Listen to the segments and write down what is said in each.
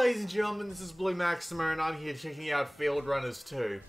ladies and gentlemen, this is Blue Maxima and I'm here checking out Fieldrunners 2.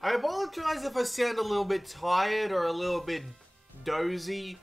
I apologize if I sound a little bit tired or a little bit dozy,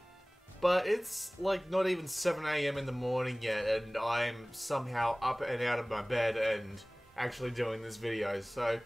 but it's like not even 7am in the morning yet and I'm somehow up and out of my bed and actually doing this video, so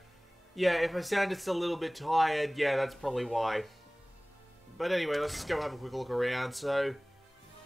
yeah, if I sound just a little bit tired, yeah, that's probably why. But anyway, let's just go have a quick look around, so...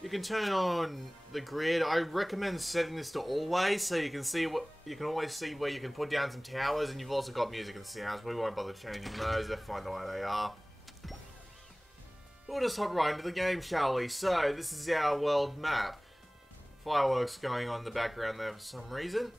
You can turn on the grid. I recommend setting this to always so you can see what you can always see where you can put down some towers and you've also got music and sounds. We won't bother changing those, they're fine the way they are. We'll just hop right into the game, shall we? So, this is our world map. Fireworks going on in the background there for some reason.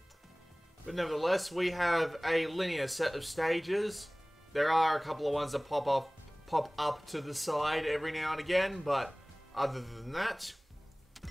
But nevertheless, we have a linear set of stages. There are a couple of ones that pop off, pop up to the side every now and again, but other than that,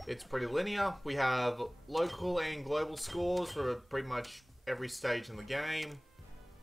it's pretty linear. We have local and global scores for pretty much every stage in the game.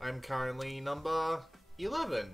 I'm currently number 11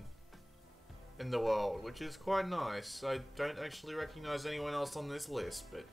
in the world, which is quite nice. I don't actually recognize anyone else on this list, but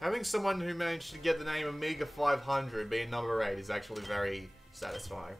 having someone who managed to get the name Amiga 500 being number 8 is actually very satisfying.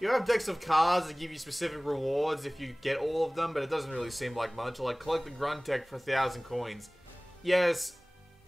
You have decks of cards that give you specific rewards if you get all of them, but it doesn't really seem like much. Like, collect the Grunt deck for 1,000 coins. Yes,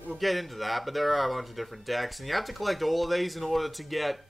we'll get into that, but there are a bunch of different decks, and you have to collect all of these in order to get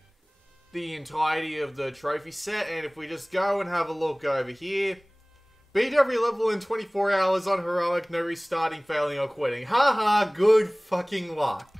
the entirety of the trophy set, and if we just go and have a look over here, beat every level in 24 hours on Heroic, no restarting, failing, or quitting. Haha, -ha, good fucking luck.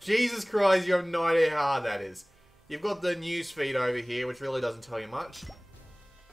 Jesus Christ, you have no idea how hard that is. You've got the news feed over here, which really doesn't tell you much.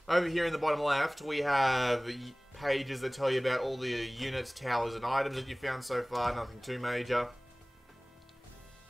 Over here in the bottom left, we have pages that tell you about all the units, towers, and items that you found so far. Nothing too major.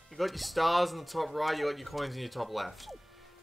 You've got your stars in the top right, you've got your coins in your top left.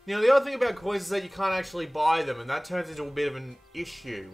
Now, the other thing about coins is that you can't actually buy them, and that turns into a bit of an issue.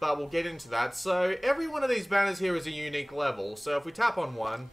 But we'll get into that. So, every one of these banners here is a unique level. So, if we tap on one,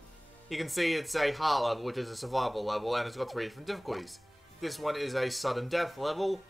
you can see it's a heart level, which is a survival level, and it's got three different difficulties. This one is a sudden death level.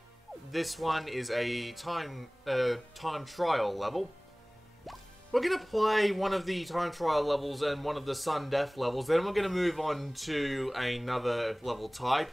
This one is a time uh, time trial level. We're going to play one of the time trial levels and one of the sudden death levels. Then we're going to move on to another level type.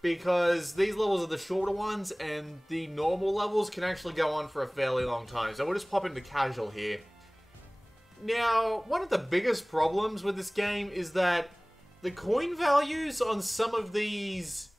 Because these levels are the shorter ones and the normal levels can actually go on for a fairly long time. So we'll just pop into casual here. Now, one of the biggest problems with this game is that the coin values on some of these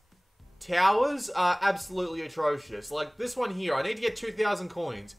towers are absolutely atrocious. Like this one here, I need to get 2,000 coins.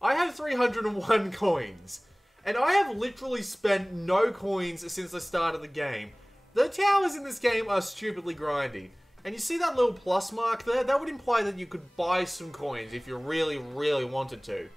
I have 301 coins. And I have literally spent no coins since the start of the game. The towers in this game are stupidly grindy. And you see that little plus mark there? That would imply that you could buy some coins if you really, really wanted to.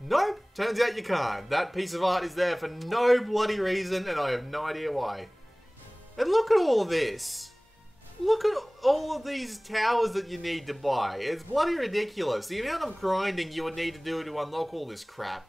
Nope, turns out you can't. That piece of art is there for no bloody reason, and I have no idea why. And look at all this. Look at all of these towers that you need to buy. It's bloody ridiculous. The amount of grinding you would need to do to unlock all this crap.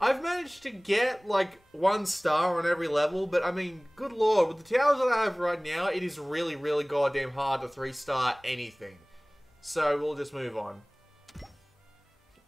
I've managed to get, like, one star on every level, but, I mean, good lord, with the towers that I have right now, it is really, really goddamn hard to three-star anything. So, we'll just move on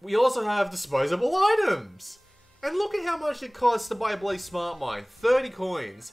we also have disposable items. And look at how much it costs to buy a Blaze Smart Mine. 30 coins.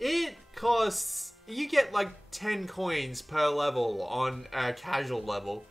It costs... You get like 10 coins per level on a casual level.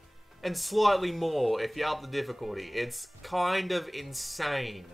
And slightly more if you up the difficulty. It's kind of insane.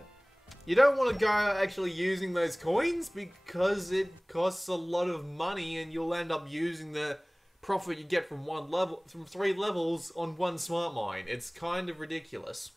You don't want to go actually using those coins because it costs a lot of money and you'll end up using the profit you get from one level from three levels on one smart mine. It's kind of ridiculous.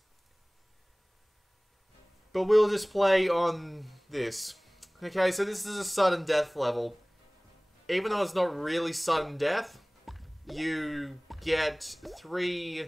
But we'll just play on this. Okay, so this is a sudden death level. Even though it's not really sudden death, you get three...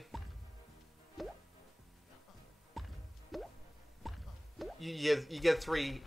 You, you, you get three...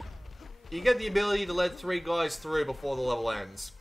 You get the ability to let three guys through before the level ends.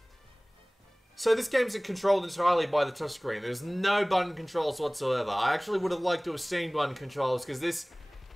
So this game's controlled entirely by the touchscreen. There's no button controls whatsoever. I actually would have liked to have seen button controls because this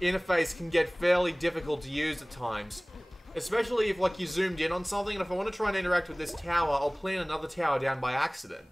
interface can get fairly difficult to use at times. Especially if like you zoomed in on something and if I want to try and interact with this tower, I'll plant another tower down by accident.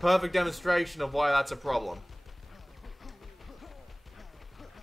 Perfect demonstration of why that's a problem.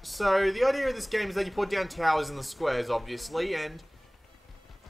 So the idea of this game is that you put down towers in the squares, obviously, and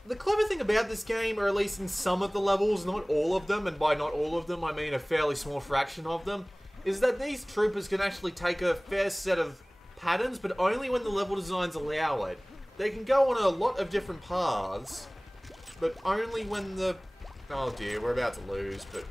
the clever thing about this game, or at least in some of the levels, not all of them, and by not all of them, I mean a fairly small fraction of them, is that these troopers can actually take a fair set of patterns, but only when the level designs allow it. They can go on a lot of different paths, but only when the... Oh dear, we're about to lose, but...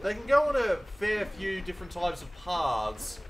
They can go on a fair few different types of paths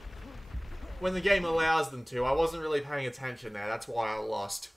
when the game allows them to. I wasn't really paying attention there, that's why I lost.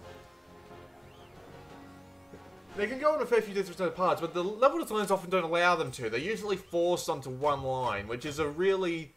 They can go on a fair few different paths, but the level designs often don't allow them to. They're usually forced onto one line, which is a really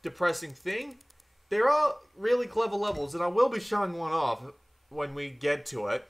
depressing thing. There are really clever levels, and I will be showing one off when we get to it,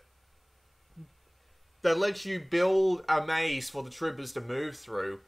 that lets you build a maze for the troopers to move through,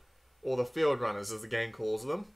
or the field runners as the game calls them.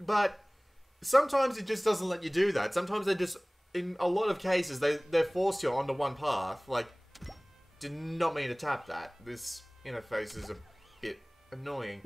But sometimes it just doesn't let you do that. Sometimes they just, in a lot of cases, they, they're forced you onto one path. Like, did not mean to tap that. This interface is a bit annoying.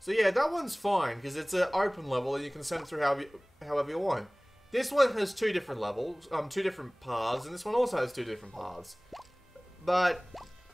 So yeah, that one's fine, because it's an open level and you can send it through however you, however you want. This one has two different levels, um, two different paths, and this one also has two different paths. But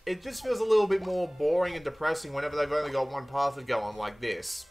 it just feels a little bit more boring and depressing whenever they've only got one path to go on like this.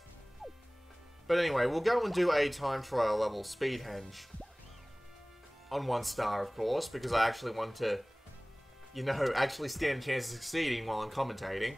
But anyway, we'll go and do a time trial level, Speedhenge. On one star, of course, because I actually want to you know, actually stand a chance of succeeding while I'm commentating.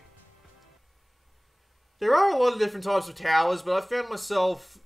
There are a lot of different types of towers, but I found myself,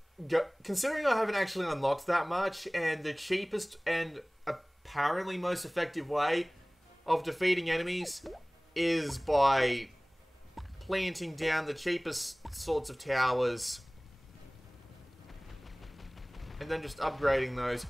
considering I haven't actually unlocked that much, and the cheapest and apparently most effective way of defeating enemies is by planting down the cheapest sorts of towers and then just upgrading those.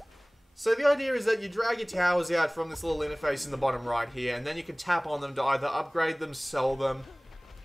So the idea is that you drag your towers out from this little interface in the bottom right here, and then you can tap on them to either upgrade them, sell them,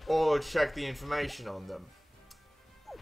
or check the information on them.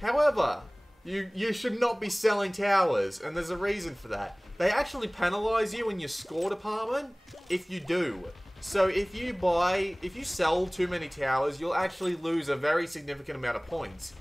However, you, you should not be selling towers, and there's a reason for that. They actually penalize you in your score department if you do. So if you buy, if you sell too many towers, you'll actually lose a very significant amount of points.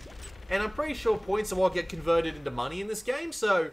And I'm pretty sure points are what get converted into money in this game, so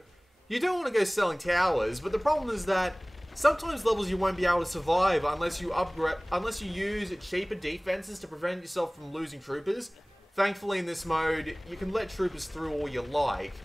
you don't want to go selling towers, but the problem is that sometimes levels you won't be able to survive unless you upgrade, unless you use cheaper defenses to prevent yourself from losing troopers. Thankfully, in this mode, you can let troopers through all you like.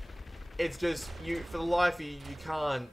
It's just you, for the life of you, you can't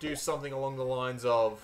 do something along the lines of.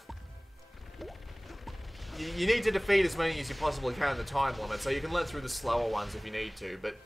You, you need to defeat as many as you possibly can in the time limit, so you can let through the slower ones if you need to, but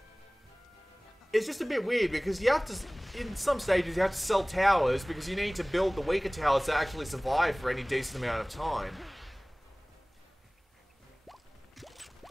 it's just a bit weird because you have to, in some stages, you have to sell towers because you need to build the weaker towers to actually survive for any decent amount of time.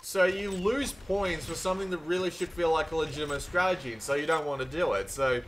So you lose points for something that really should feel like a legitimate strategy, and so you don't want to do it. So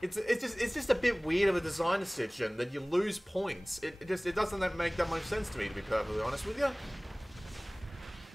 it's it's just it's just a bit weird of a design decision that you lose points. It, it just it doesn't make that much sense to me, to be perfectly honest with you.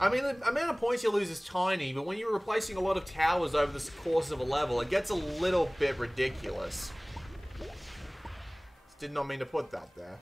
I mean, the amount of points you lose is tiny, but when you're replacing a lot of towers over the course of a level, it gets a little bit ridiculous. Did not mean to put that there.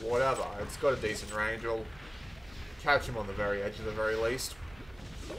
Whatever, it's got a decent range. We'll catch him on the very edge at the very least.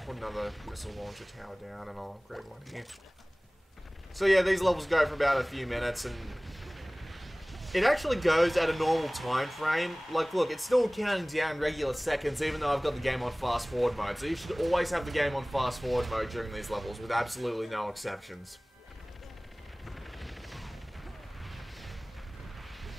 Put another missile launcher tower down and I'll grab one here. So yeah, these levels go for about a few minutes and it actually goes at a normal time frame. Like, look, it's still counting down regular seconds, even though I've got the game on fast forward mode. So you should always have the game on fast forward mode during these levels, with absolutely no exceptions.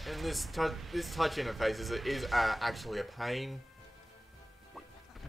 And this this touch interface is is uh, actually a pain.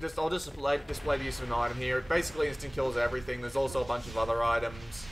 Just I'll just display, display the use of an item here. It basically instant kills everything. There's also a bunch of other items.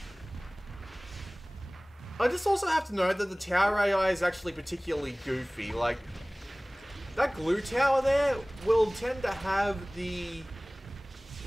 I just also have to note that the tower AI is actually particularly goofy. Like, that glue tower there will tend to have the...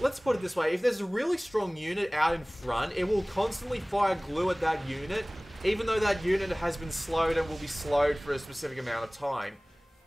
Let's put it this way. If there's a really strong unit out in front, it will constantly fire glue at that unit, even though that unit has been slowed and will be slowed for a specific amount of time.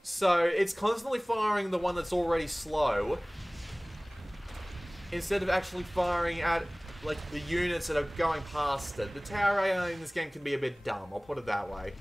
So, it's constantly firing the one that's already slow, instead of actually firing at like the units that are going past it. The tower AI in this game can be a bit dumb, I'll put it that way.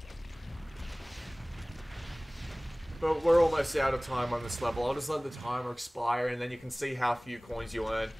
But we're almost out of time on this level. I'll just let the timer expire and then you can see how few coins you earn.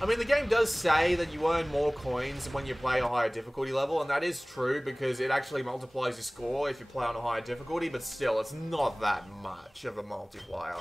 I mean, the game does say that you earn more coins when you play a higher difficulty level, and that is true because it actually multiplies your score if you play on a higher difficulty, but still, it's not that much of a multiplier.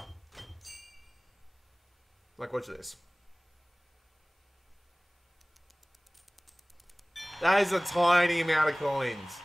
Like, watch this. That is a tiny amount of coins.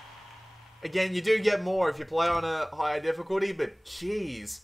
Again, you do get more if you play on a higher difficulty, but jeez.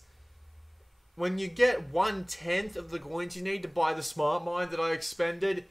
When you get one-tenth of the coins you need to buy the smart mine that I expended,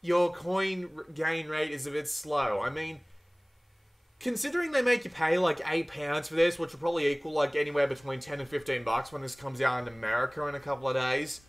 your coin gain rate is a bit slow. I mean, considering they make you pay like 8 pounds for this, which will probably equal like anywhere between 10 and 15 bucks when this comes out in America in a couple of days,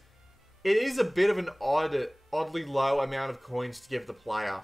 it is a bit of an odd, oddly low amount of coins to give the player.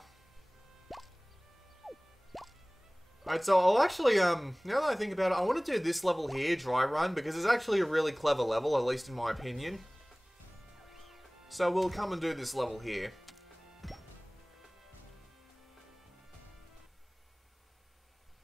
Alright, so I'll actually, um, now that I think about it, I want to do this level here, Dry Run, because it's actually a really clever level, at least in my opinion. So we'll come and do this level here.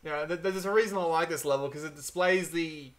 Yeah, there's a reason I like this level, because it displays the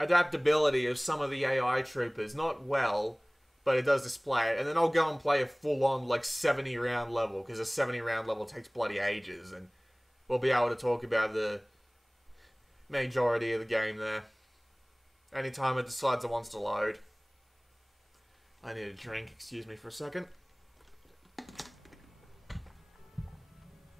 adaptability of some of the AI troopers. Not well, but it does display it. And then I'll go and play a full-on, like, 70-round level, because a 70-round level takes bloody ages, and we'll be able to talk about the majority of the game there. Anytime it decides it wants to load. I need a drink, excuse me for a second.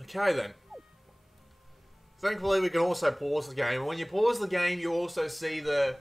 Okay then. Thankfully we can also pause the game. When you pause the game, you also see the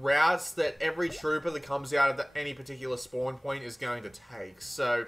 routes that every trooper that comes out of the, any particular spawn point is going to take. So,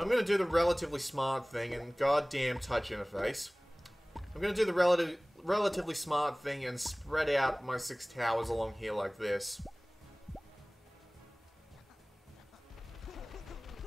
I'm going to do the relatively smart thing and goddamn touch interface. I'm going to do the relative, relatively smart thing and spread out my six towers along here like this.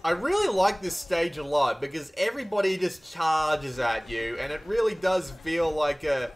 I really like this stage a lot because everybody just charges at you and it really does feel like a...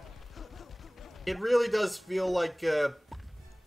It really does feel like a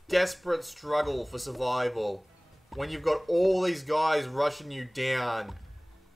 desperate struggle for survival when you've got all these guys rushing you down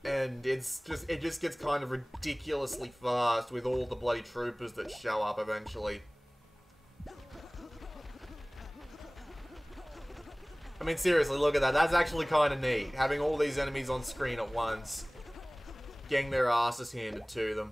and it's just it just gets kind of ridiculously fast with all the bloody troopers that show up eventually. I mean, seriously, look at that. That's actually kind of neat. Having all these enemies on screen at once. Getting their asses handed to them.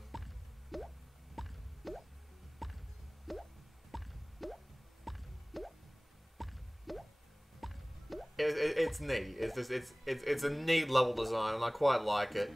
It, it, it's neat. It's just it's it's it's a neat level design, and I quite like it.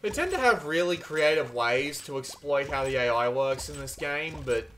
They tend to have really creative ways to exploit how the AI works in this game, but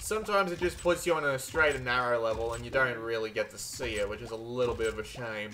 sometimes it just puts you on a straight and narrow level, and you don't really get to see it, which is a little bit of a shame.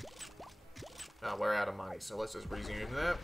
Oh, we're out of money, so let's just resume that.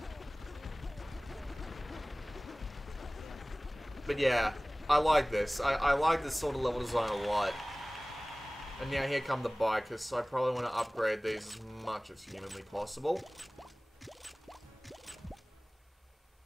But yeah, I like this. I, I like this sort of level design a lot. And now here come the bikers, so I probably want to upgrade these as much as humanly possible.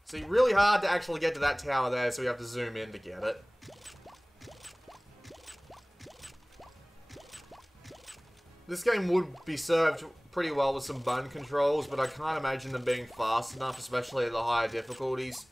See, really hard to actually get to that tower there, so we have to zoom in to get it. This game would be served pretty well with some button controls, but I can't imagine them being fast enough, especially at the higher difficulties.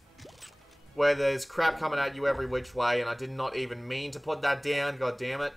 Where there's crap coming at you every which way, and I did not even mean to put that down, god damn it.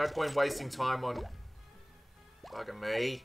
No point wasting time on... Fucking me.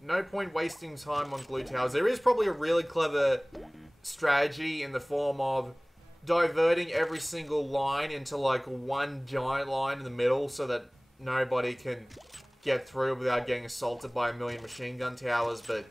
No point wasting time on glue towers. There is probably a really clever strategy in the form of diverting every single line into like one giant line in the middle so that nobody can get through without getting assaulted by a million machine gun towers, but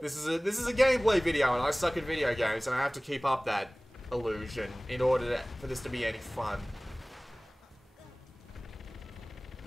this is a this is a gameplay video and I suck at video games and I have to keep up that illusion in order to, for this to be any fun.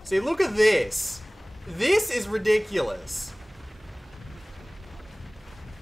See, look at this. This is ridiculous.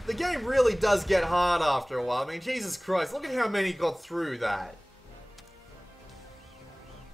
The game really does get hard after a while. I mean, Jesus Christ, look at how many got through that.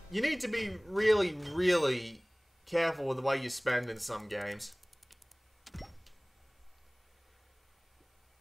You need to be really, really careful with the way you spend in some games.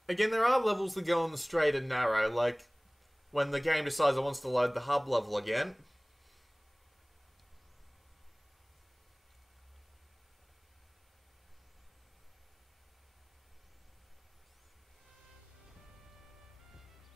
Again, there are levels that go on the straight and narrow, like when the game decides it wants to load the hub level again.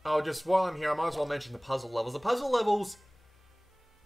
Oh, just while I'm here, I might as well mention the puzzle levels. The puzzle levels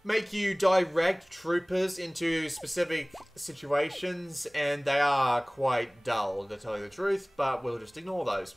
make you direct troopers into specific situations, and they are quite dull, to tell you the truth, but we'll just ignore those.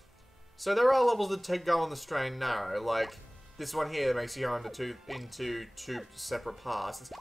So there are levels that take go on the straight and narrow, like this one here that makes you go into two, into two separate paths.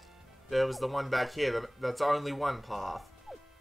There was the one back here that, that's only one path.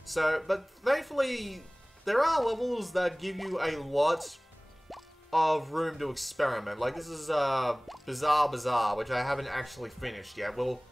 So, but thankfully, there are levels that give you a lot of room to experiment. Like, this is uh, Bizarre Bazaar, which I haven't actually finished yet. We'll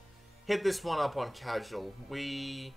hit this one up on casual. We...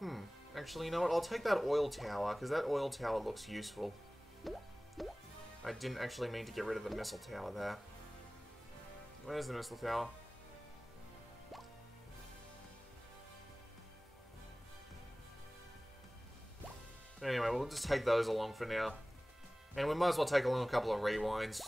Hmm. Actually, you know what? I'll take that oil tower, because that oil tower looks useful. I didn't actually mean to get rid of the missile tower there. Where's the missile tower? Anyway, we'll just take those along for now. And we might as well take along a couple of rewinds,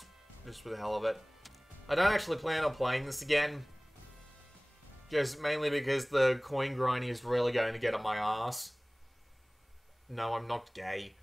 just for the hell of it. I don't actually plan on playing this again. Just mainly because the coin grinding is really going to get on my ass. No, I'm not gay.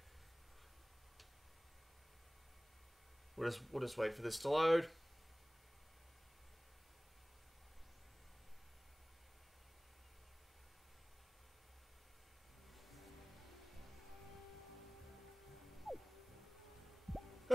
We'll just, we'll just wait for this to load.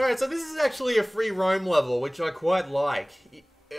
Alright, so this is actually a free roam level, which I quite like.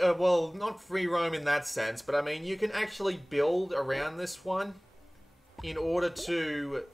Uh, well, not free roam in that sense, but I mean, you can actually build around this one in order to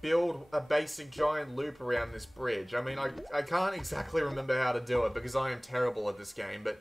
build a basic giant loop around this bridge. I mean, I, I can't exactly remember how to do it because I am terrible at this game, but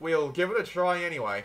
we'll give it a try anyway.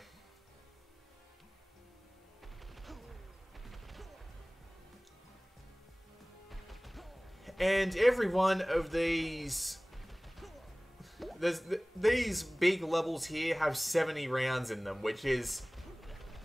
And every one of these... There's, these big levels here have 70 rounds in them, which is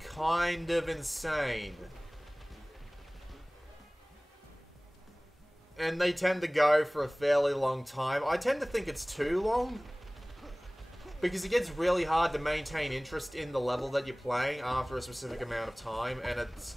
kind of insane. And they tend to go for a fairly long time. I tend to think it's too long. Because it gets really hard to maintain interest in the level that you're playing after a specific amount of time. And it's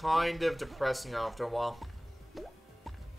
kind of depressing after a while.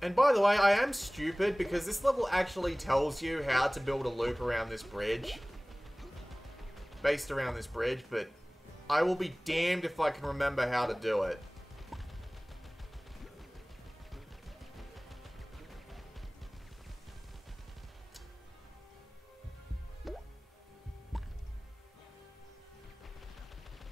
And by the way, I am stupid because this level actually tells you how to build a loop around this bridge. Based around this bridge, but I will be damned if I can remember how to do it.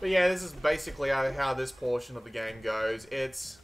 But yeah, this is basically how, this portion of the game goes. It's...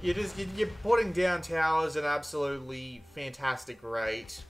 You're just, you're putting down towers at an absolutely fantastic rate.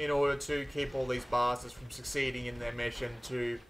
In order to keep all these bastards from succeeding in their mission to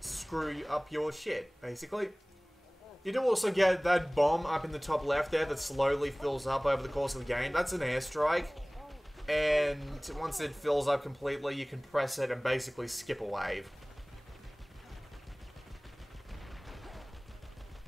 screw up your shit, basically. You do also get that bomb up in the top left there that slowly fills up over the course of the game. That's an airstrike. And once it fills up completely, you can press it and basically skip a wave.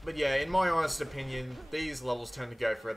But yeah, in my honest opinion, these levels tend to go for a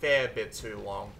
fair bit too long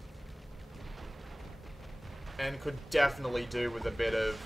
and could definitely do with a bit of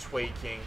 tweaking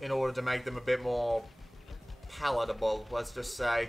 in order to make them a bit more palatable, let's just say.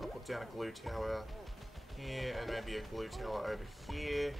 I'll put down a glue tower here, and maybe a glue tower over here.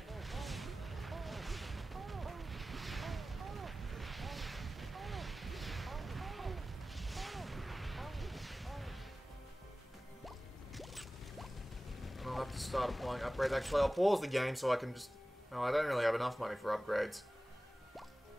Have to start applying upgrades. Actually, I'll pause the game so I can just... No, I don't really have enough money for upgrades.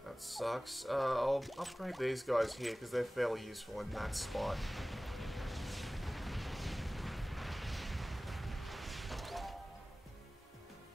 That sucks. Uh, I'll upgrade these guys here because they're fairly useful in that spot.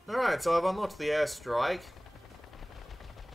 Alright, so I've unlocked the airstrike.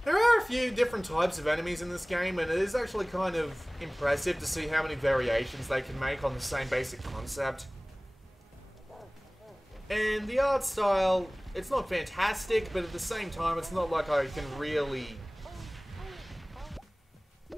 There are a few different types of enemies in this game, and it is actually kind of impressive to see how many variations they can make on the same basic concept. And the art style, it's not fantastic, but at the same time, it's not like I can really...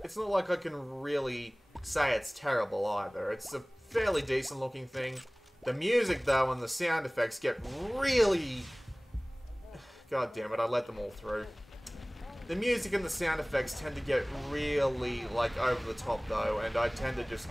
It's not like I can really say it's terrible either. It's a fairly decent looking thing. The music, though, and the sound effects get really... God damn it, I let them all through. The music and the sound effects tend to get really, like, over the top, though, and I tend to just...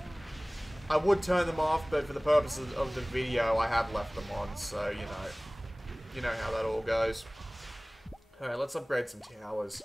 I would turn them off, but for the purposes of the video, I have left them on, so, you know... You know how that all goes. Alright, let's upgrade some towers.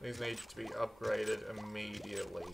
These need to be upgraded immediately.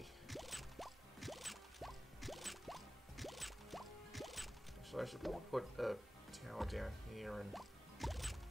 So I should probably put a tower down here and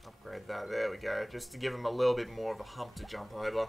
upgrade that. There we go. Just to give them a little bit more of a hump to jump over.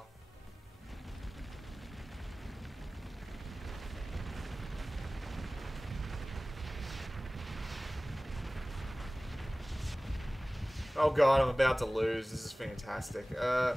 Oh god, I'm about to lose. This is fantastic. Uh,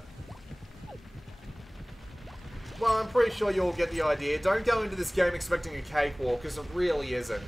well, I'm pretty sure you'll get the idea. Don't go into this game expecting a cakewalk, because it really isn't.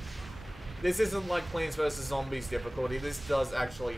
This isn't like Plants vs. Zombies difficulty. This does actually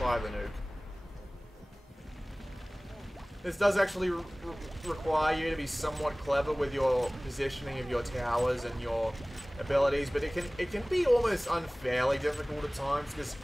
fire the nuke. This does actually re require you to be somewhat clever with your positioning of your towers and your abilities, but it can it can be almost unfairly difficult at times because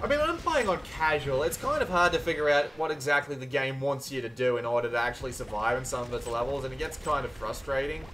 I mean, I'm playing on casual, it's kind of hard to figure out what exactly the game wants you to do in order to actually survive in some of its levels, and it gets kind of frustrating.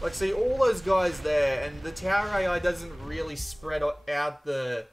Like, see, all those guys there, and the tower AI doesn't really spread out the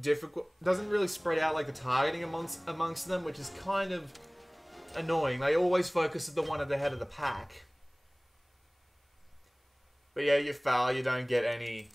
difficult... Doesn't really spread out, like, the targeting amongst, amongst them, which is kind of annoying. They always focus at the one at the head of the pack. But yeah, you fail, you don't get any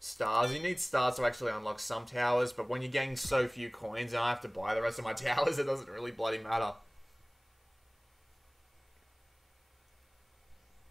stars. You need stars to actually unlock some towers, but when you're getting so few coins and I have to buy the rest of my towers, it doesn't really bloody matter.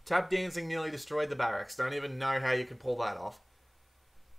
Tap dancing nearly destroyed the barracks. Don't even know how you can pull that off.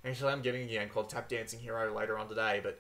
Actually, I'm getting a game called Tap Dancing Hero later on today, but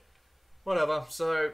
whatever. So,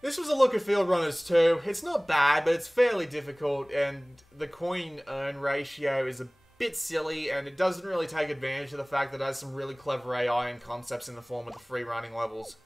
this was a look at Fieldrunners 2. It's not bad, but it's fairly difficult, and the coin earn ratio is a bit silly, and it doesn't really take advantage of the fact that it has some really clever AI and concepts in the form of the free running levels.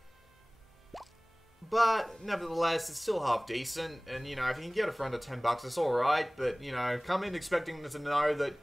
But, nevertheless, it's still half decent, and, you know, if you can get a friend of 10 bucks, it's alright, but, you know, come in expecting to know that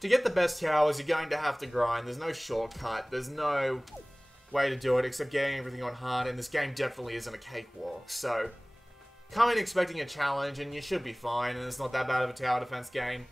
to get the best towers, you're going to have to grind. There's no shortcut. There's no way to do it except getting everything on hard, and this game definitely isn't a cakewalk, so... Come in expecting a challenge, and you should be fine, and it's not that bad of a tower defense game.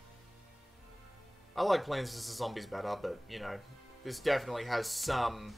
I like Plants vs. Zombies better, but, you know, this definitely has some...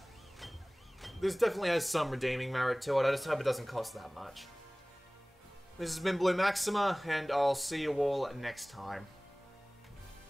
This definitely has some redeeming merit to it. I just hope it doesn't cost that much. This has been Blue Maxima, and I'll see you all next time.